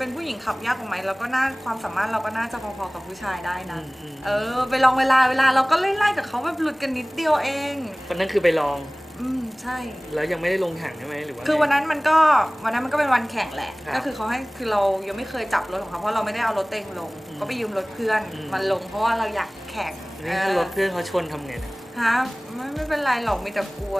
เป็นผู้หญิงขับยากกว่าไหมเราก็น่าความสามารถเราก็น่าจะพอๆกับผู้ชายได้นะ อืมอืมเออ ไปลองเวลาเวลาเราก็ไล่ๆกับเขาแบบหลุดกันนิดเดียวเอง วันนั้นคือไปลองอืมใช่ แล้วยังไม่ได้ลงแข่งใช่ไหมหรือว่า คือไงวันนั้นมันก็วันนั้นมันก็เป็นวันแข่งแหละ ครับก็คือเขาให้คือเรายังไม่เคยจับรถของเขาเพราะเราไม่ได้เอารถเต็งลง อืมก็ไปยืมรถเพื่อนอืม มันลงเพราะว่าเราอยากแข่งนี่ถ้ารถเพื่อนเขาชนทำไงเนี่ย ฮะไม่ไม่เป็นไรหรอกมีแต่กลว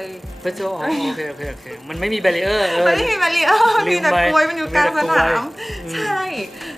ยเพื่อนโจอ๋อโอเคโอเคโอเคมันไม่มีแบรีเออร์เออมันไม่มีมาริเออร์ลืมีมแต่ไปกลวยมันอยู่กลางสนามอืมใช่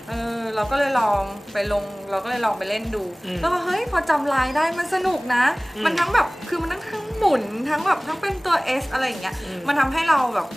เออเราก็เลยลองไปลงเราก็เลยลองไปเล่นดูอืมแล้วก็เฮ้ยพอจำลายได้มันสนุกนะอืมมันทั้งแบบคือมันทั้งทั้งหมุนทั้งแบบทั้งเป็นตัว S อะไรอย่างเงี้ยอืมมันทำให้เราแบบ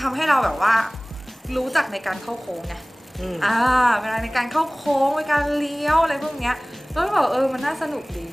ทำให้เราแบบว่า รู้จักในการเข้าโค้งไงอืมอ่าเวลาในการเข้าโค้งในการเลี้ยวอะไรพวกเนี้ยแล้วก็แบบเออมันน่าสนุกดี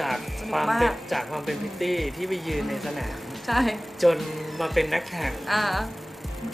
จากสนุกความมากเป็นจากความเป็นพิตตี้ที่ไปยืนในสนาม ใช่จนมาเป็นนักแข่ง อ่า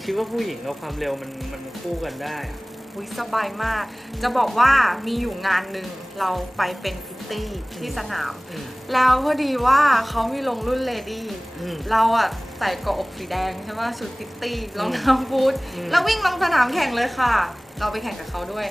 คิดว่าผู้หญิงกับความเร็วมันมันคู่กันได้อะอุยสบายมาก จะบอกว่ามีอยู่งานหนึ่งเราไปเป็นพริตตี้ที่สนาม อืมแล้วพอดีว่าเขามีลงรุ่น lady อืม เราอะใส่เกาะอกสีแดงใช่ไหมชุดพริตตี้รองเท้าบูทอืม แล้ววิ่งลงสนามแข่งเลยค่ะ เราไปแข่งกับเขาด้วย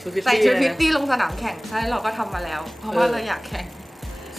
ชุดพริตตี้ ใส่ชุดพริตตี้นะ ลงสนามแข่งใช่เราก็ทำมาแล้ว เพราะว่าเออ เราอยากแข่ง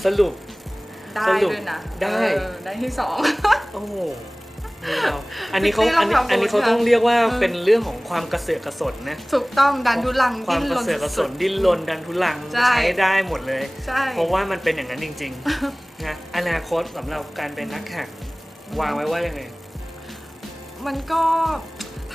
สรุป ได้สรุปด้วยนะได้ เออได้ที่สอง โอ้โหนี่เราอันนี้เขาพิตตี้อันนี้รองเท้าอันนี้เขาบูทต้องเรียกว่าเออ เป็นเรื่องของความกระเสือกกระสนนะ ถูกต้องดันทุลังความดิ้นกรระนเสือกกระสสุนดดิ้นรนดันทุลังใช่ ใช้ได้หมดเลย ๆใช่ เพราะว่ามันเป็นอย่างนั้นจริงๆ นะอนาคตสำหรับการเป็นนักแข่งวางไว้ว่ายังไง มันก็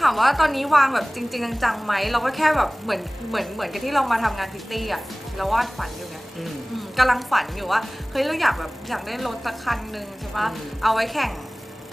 ถามว่าตอนนี้วางแบบจริง ๆ จังๆไหมเราก็แค่แบบเหมือนเหมือนเหมือนกับที่เรามาทำงานพริตตี้อะเราวาดฝันอยู่ไงอืม อืมกำลังฝันอยู่ว่าเฮ้ยเราอยากแบบอยากได้รถสักคันหนึ่งใช่ปะอืม เอาไว้แข่ง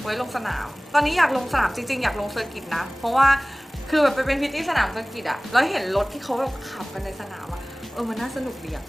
ไว้ลงสนาม ตอนนี้อยากลงสนามจริงๆ อยากลง circuit นะ เพราะว่าคือแบบไปเป็นพริตตี้สนาม circuit อะแล้วเห็นรถที่เขาแบบขับกันในสนามอะเออมันน่าสนุกดีอะ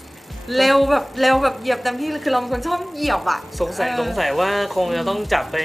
เร็วแบบเร็วแบบเหยียบเต็มที่เลยคือเราเป็นคนชอบเหยียบอะสงสัยเออสงสัยว่าคงจะต้องจับไป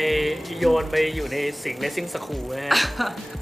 โยนไปอยู่ในสิงห์ Racing School นะฮะ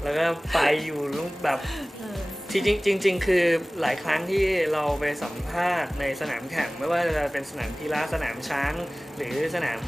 แล้วก็ไปอยู่แบบเออที่จริงจริงๆคือหลายครั้งที่เราไปสัมภาษณ์ในสนามแข่งไม่ว่าจะเป็นสนามพีระสนามช้าง หรือสนาม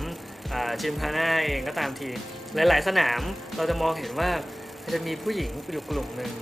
อ่า gymkhana เองก็ตามที หลาย ๆ สนามเราจะมองเห็นว่าจะมีผู้หญิงอยู่กลุ่มหนึ่ง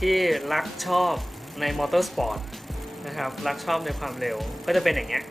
ที่รักชอบในมอเตอร์สปอร์ต นะครับรักชอบในความเร็วก็จะเป็นอย่างเงี้ย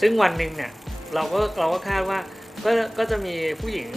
ซึ่งวันหนึ่งเนี่ยเราก็เราก็คาดว่าก็ก็จะมีผู้หญิง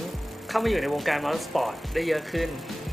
เข้ามาอยู่ในวงการมอเตอร์สปอร์ตได้เยอะขึ้น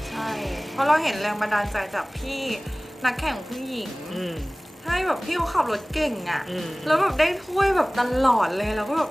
ใช่ เพราะเราเห็นแรงบันดาลใจจากพี่นักแข่งผู้หญิงอืมใช่แบบพี่เขาขับรถเก่งอะอืม แล้วแบบได้ถ้วยแบบตลอดเลยแล้วก็แบบ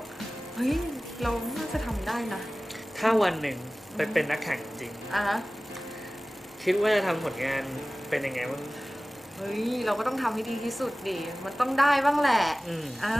เฮ้ยเราน่าจะทำได้นะถ้าวันหนึ่งไปเป็นนักแข่งจริงอะคิดว่าจะทำผลงานเป็นยังไงบ้าง เฮ้ยเราก็ต้องทำให้ดีที่สุดดิมันต้องได้บ้างแหละอืมอ่า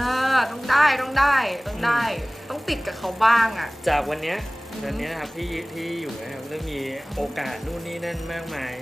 ต้องได้ต้องได้ต้องได้ ต้องติดกับเขาบ้างอะ จากวันเนี้ยอือฮึวันเนี้ยนะครับที่ที่อยู่นะครับเริ่มมีโอกาสนู่นนี่นั่นมากมาย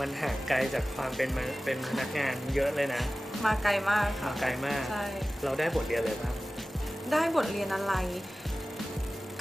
มันห่างไกลจากความเป็นมาเป็นพนักงานเยอะเลยนะมาไกลมากห่าค่ะงไกลมาก ใช่ เราได้บทเรียนอะไรบ้าง ได้บทเรียนอะไร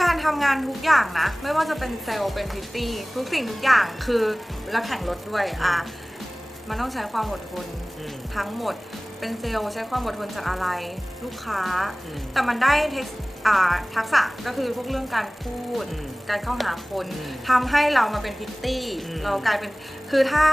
การทำงานทุกอย่างนะ ไม่ว่าจะเป็นเซลล์เป็นพิตตี้ ทุกสิ่งทุกอย่างคือแล้วแข่งรถด้วยอะ มันต้องใช้ความอดทนอืม ทั้งหมด เป็นเซลล์ใช้ความอดทนจากอะไร ลูกค้า อืม แต่มันได้เทคอ่าทักษะก็คือพวกเรื่องการพูด อืมการเข้าหาคนอืมทำให้เรามาเป็นพริตตี้ อืม เรากลายเป็นคือถ้า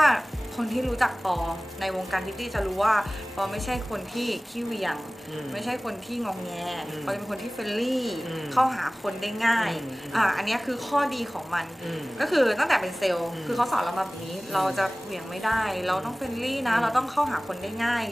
คนที่รู้จักปอในวงการพริตตี้จะรู้ว่าปอไม่ใช่คนที่ขี้เหวี่ยงอืมไม่ใช่คนที่งอแงอืมปอจะเป็นคนที่ friendly อืมเข้าหาคนได้ง่ายอืมอืมอ่าอันเนี้ยคือข้อดีของมันอืมก็คือตั้งแต่เป็นเซลล์อืมคือเขาสอนเรามาแบบนี้ เราจะเหวี่ยงไม่ได้ เราต้อง friendly นะอืมเราต้องเข้าหาคนได้ง่าย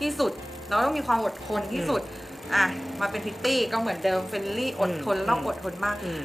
ที่สุดเราต้องมีความอดทนที่สุดอะมาเป็นพริตตี้ก็เหมือนเดิม friendly อดทนอืมแล้วอดทนมากอืม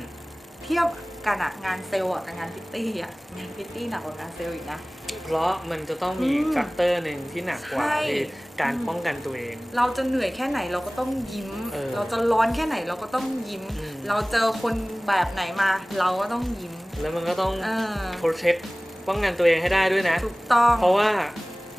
เทียบกันอะงานเซลล์อะกับงานพริตตี้อะงานพริตตี้หนักกว่างานเซลล์อีกนะ เพราะมันจะต้องมีอืม factor หนึ่งที่หนักกว่าใช่ คือการอืมป้องกันตัวเอง เราจะเหนื่อยแค่ไหนเราก็ต้องยิ้ม เออเราจะร้อนแค่ไหนเราก็ต้องยิ้ม อืม เราเจอคนแบบไหนมา เราก็ต้องยิ้มแล้วมันก็ต้องเออ protect ป้องกันตัวเองให้ได้ด้วยนะ ถูกต้อง เพราะว่า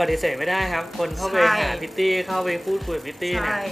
ปฏิเสธไม่ได้ครับ คนเข้าไปใช่ หาพิตตี้เข้าไปพูดคุยกับพิตตี้เนี่ยใช่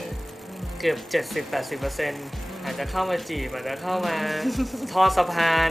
อืม เกือบ 70-80%อาจจะเข้ามาจีบอาจจะเข้ามาทอดสะพาน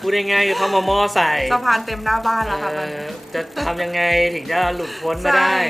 พูดง่ายๆคือเข้ามาหม้อใส่สะพานเต็มหน้าบ้านแล้วค่ะเอตอนนี้อจะทำยังไงถึงจะหลุดพ้นมาได้ใช่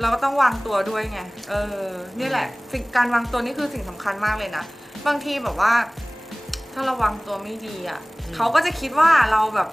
เราก็ต้องวางตัวด้วยไงเออนี่แหละสิ่งการวางตัวนี่คือสิ่งสำคัญมากเลยนะบางทีแบบว่า ถ้าเราวางตัวไม่ดีอะอืมเขาก็จะคิดว่าเราแบบ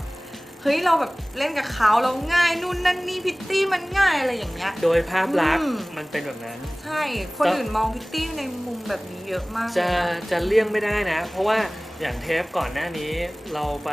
เฮ้ยเราแบบเล่นกับเขาเราง่ายนู่นนั่นนี่พิตตี้มันง่ายอะไรอย่างเงี้ย โดยภาพลักษอืณ์ม มันเป็นแบบนั้น ใช่ คนอื่นมองพิตตี้ในมุมแบบนี้เยอะมากจะเลยนจะเลี่ยงไม่ได้นะ เพราะว่าอย่างเทปก่อนหน้านี้เราไป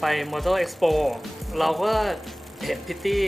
ไป Motor Expo เราก็เห็นพิตตี้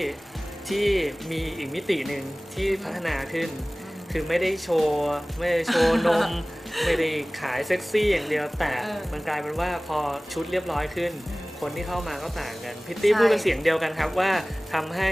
ที่มีอีกมิติหนึ่งที่พัฒนาขึ้นคือไม่ได้โชว์ไม่ได้โชว์ นม ไม่ได้ขายเซ็กซี่อย่างเดียวแต่เออ มันกลายเป็นว่าพอชุดเรียบร้อยขึ้น คนที่เข้ามาก็ต่างกันพิตตี้ใช่พูดเป็นเสียงเดียวกันครับว่าทำให้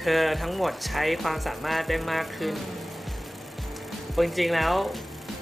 เธอทั้งหมดใช้ความสามารถได้มากขึ้นจริงๆแล้ว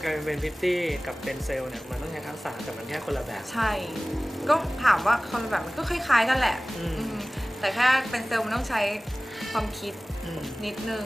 การเป็นพิตตี้กับเป็นเซลล์เนี่ยมันต้องใช้ทักษะแต่มันแค่คนละแบบ ใช่ ก็ถามว่าคนละแบบมันก็คล้ายๆกันแหละอืมอืมแต่แค่เป็นเซลล์มันต้องใช้ความคิดอืมนิดนึง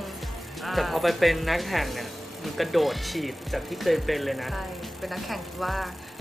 าแต่พอไปเป็นนักแข่งเนี่ย มันกระโดดฉีกจากที่เคยเป็นเลยนะ ใช่ เป็นนักแข่งที่ว่า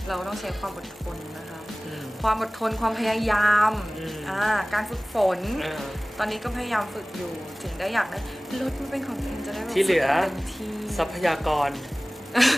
เราต้องใช้ความอดทนนะคะ อืม ความอดทนความพยายามอืม อ่าการฝึกฝนเออตอนนี้ก็พยายามฝึกอยู่ ถึงได้อยากได้รถมันเป็นของตัวเองจะได้แบบที่เหลือ ฝึกเต็มที่ทรัพยากร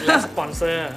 และสปอนเซอร์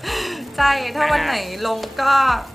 ใช่ ถ้าวันนะฮะไหนลงก็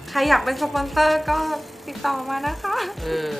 ใครอยากเป็นสปอนเซอร์ก็ติดต่อมานะคะ เออ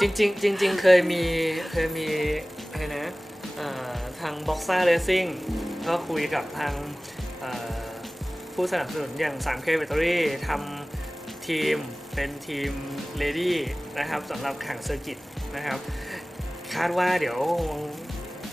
จริงๆจริง ๆ เคยมีเคยมีอะไรนะ เอ่อทาง Boxer Racing ก็คุยกับทางเอ่อผู้สนับสนุนอย่าง 3K Battery ทำทีมเป็นทีม Lady นะครับสำหรับแข่ง circuit นะครับ คาดว่าเดี๋ยวคง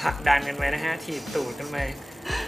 ผลักดันกันไปนะฮะ ถีบตูดกันไป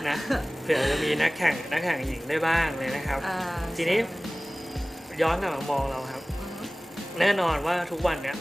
นะเผื่อจะมีนักแข่งนักแข่งหญิงได้บ้างเลยนะครับอ่าทีนี้ย้อนกลับมามองเราครับอืมแน่นอนว่าทุกวันเนี้ย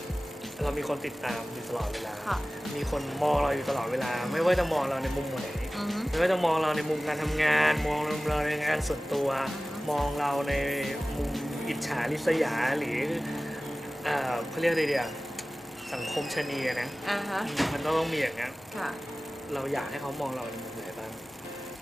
เรามีคนติดตามอยู่ตลอดเวลา ค่ะ มีคนมองเราอยู่ตลอดเวลา ไม่ว่าจะมองเราในมุมไหน อืมไม่ว่าจะมองเราในมุมการทำงาน มองเราในงานส่วนตัว มองเราในมุมอิจฉาริษยาหรือเอ่อเขาเรียกอะไรเดียวสังคมชะนีอะนะอ่าฮะ มันต้องมีอย่างนั้นค่ะ เราอยากให้เขามองเราในมุมไหนบ้าง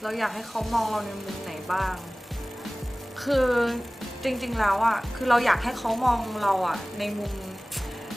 เราอยากให้เขามองเราในมุมไหนบ้าง คือจริงๆแล้วอะ คือเราอยากให้เขามองเราอะ ในมุม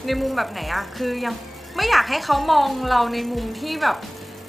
ในมุมแบบไหนอะคือยังไม่อยากให้เขามองเราในมุมที่แบบ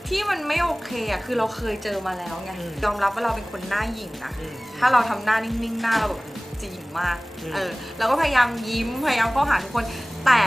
ที่มันไม่โอเคอะคือเราเคยเจอมาแล้วไงยอมรับว่าเราเป็นคนหน้าหยิ่งนะอืมถ้าเราทำหน้านิ่งๆหน้าเราแบบจะหยิ่งมากอืม เออเราก็พยายามยิ้มพยายามเข้าหาทุกคน แต่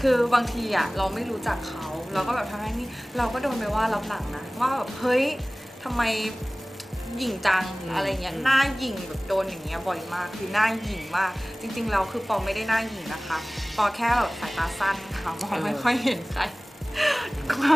คือบางทีอะเราไม่รู้จักเขาเราก็แบบทำให้นี่เราก็โดนไปว่ารับหลังนะว่าแบบเฮ้ยทำไม หยิ่งจังอืมอะไรเงี้ยอืมหน้าหยิ่งแบบโดนอย่างเงี้ยบ่อยมากคือหน้าหยิ่งมาก จริงๆเราคือปอไม่ได้หน้าหยิ่งนะคะปอแค่แบบสายตาสั้นค่ะมองไม่ค่อยเห็นใคร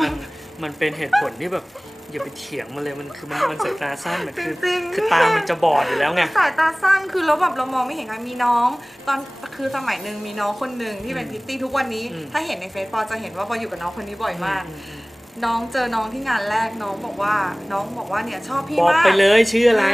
มันมันเป็นเหตุผลที่แบบอย่าไปเถียงมันเลยมันคือมันมันสายตาสั้นมันจคือริงๆคือตามันจะบอดอยู่แล้วไงสายตาสั้นคือแล้วแบบเรามองไม่เห็นใครมีน้อง ตอนคือสมัยหนึ่งมีน้องคนหนึ่งที่เป็นอืมพิตตี้ทุกวันนี้อืมถ้าเห็นในเฟซปอจะเห็นว่าปออยู่กับน้องคนนี้บ่อยมากอืมอืม น้องเจอน้องที่งานแรกน้องบอกว่า น้องบอกว่าเนี่ยชอบพี่บอกมากไปเลยชื่ออะไร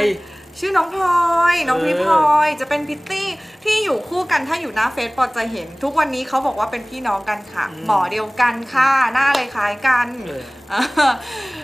ชื่อน้องพลอย น้องเออพี่พลอย จะเป็นพิตตี้ที่อยู่คู่กันถ้าอยู่หน้าเฟซปอจะเห็น ทุกวันนี้เขาบอกว่าเป็นพี่น้องกันค่ะ หมอเดียวกันค่ะหน้าเลยคล้ายกันเออเออ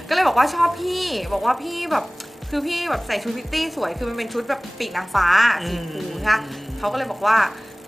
ก็เลยบอกว่าชอบพี่ บอกว่าพี่แบบคือพี่แบบใส่ชุดพิตตี้สวยคือมันเป็นชุดแบบปีกนางฟ้าสีชมพูนะคะอืมเขาก็เลยบอกว่า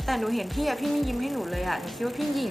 แต่หนูเห็นพี่อะพี่ไม่ยิ้มให้หนูเลยอะหนูคิดว่าพี่หยิ่ง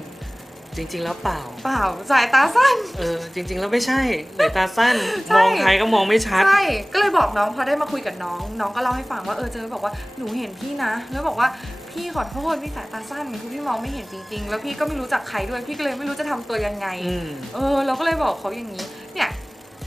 จริง ๆ แล้วเปล่า เปล่าสายตาสั้น เออจริง ๆ แล้วไม่ใช่สายตาสั้น ใช่ มองใครก็มองไม่ชัด ใช่ ก็เลยบอกน้องพอได้มาคุยกับน้อง น้องก็เล่าให้ฟังว่าเออเจอบอกว่าหนูเห็นพี่นะ แล้วบอกว่าพี่ขอโทษพี่สายตาสั้นคือพี่มองไม่เห็นจริงๆ แล้วพี่ก็ไม่รู้จักใครด้วยพี่ก็เลยไม่รู้จะทำตัวยังไง อืม เออเราก็เลยบอกเขาอย่างนี้ เนี่ย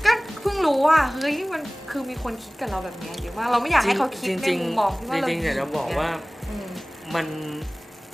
ก็เพิ่งรู้ว่าเฮ้ยมันคือมีคนคิดกับเราแบบเนี้ยเยอะมากเราไม่อยากให้เขาคิดจในริงมุมมองที่ว่าๆเราจริงๆอยากจะบอกว่าอืมมัน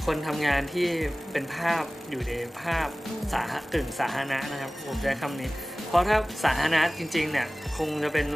คนทำงานที่เป็นภาพอยู่ในภาพอืมสาธกึ่งสาธารณะนะครับผมใช้คำนี้ เพราะถ้าสาธารณะจริงๆเนี่ยคงจะเป็น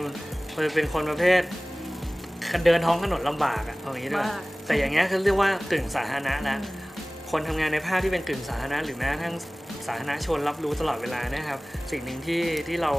คงจะเป็นคนประเภทเดินท้องถนนลำบากอะเอาอย่างนี้ด้วยมากแต่อย่างเงี้ยเขาเรียกว่ากึ่งสาธารณะแล้วคนทำงานในภาพที่เป็นกึ่งสาธารณะหรือแม้กระทั่งสาธารณชนรับรู้ตลอดเวลานะครับ สิ่งหนึ่งที่ที่เรา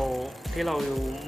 ที่เรา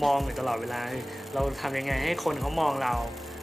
มองอยู่ตลอดเวลาคือเราทำยังไงให้คนเขามองเรา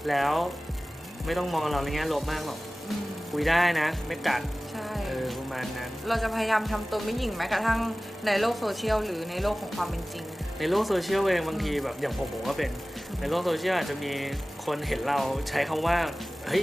แล้วไม่ต้องมองเราในแง่ลบมากหรอกอืม คุยได้นะ ไม่กัดใช่ เออประมาณนั้น เราจะพยายามทำตัวไม่หยิ่งแม้กระทั่งในโลกโซเชียลหรือในโลกของความเป็นจริง ในโลกโซเชียลเองบางทีแบบอย่างผมผมก็เป็น ในโลกโซเชียลอาจจะมีคนเห็นเราใช้คำว่าเฮ้ย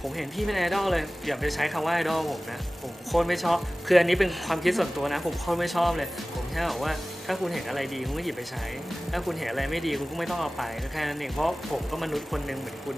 ผมเห็นพี่เป็นไอดอลเลย อย่าไปใช้คำว่าไอดอลผมนะ ผมโคตรไม่ชอบคืออันนี้เป็นความคิดส่วนตัวนะ ผมโคตรไม่ชอบเลย ผมแค่บอกว่าถ้าคุณเห็นอะไรดีคุณก็หยิบไปใช้ ถ้าคุณเห็นอะไรไม่ดีคุณก็ไม่ต้องเอาไปก็แค่นั้นเองเพราะผมก็มนุษย์คนหนึ่งเหมือนคุณ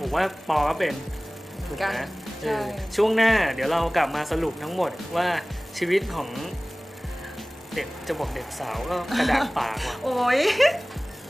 ผมว่าปอก็เป็น ถูกไหมใช่ ช่วงหน้าเดี๋ยวเรากลับมาสรุปทั้งหมดว่าชีวิตของเด็กจะบอกเด็กสาวก็กระดากปากว่ะโอ้ย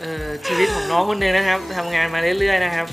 เออชีวิตของน้องคนหนึงนะครับทำงานมาเรื่อยๆนะครับ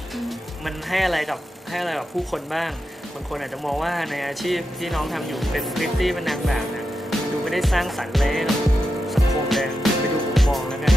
มันให้อะไรกับให้อะไรกับผู้คนบ้างบางคนอาจจะมองว่าในอาชีพที่น้องทำอยู่เป็นพริตตี้เป็นนางแบบนะดูไม่ได้สร้างสรรค์เลยสังคมเลยไปดูมุมมองแล้วกัน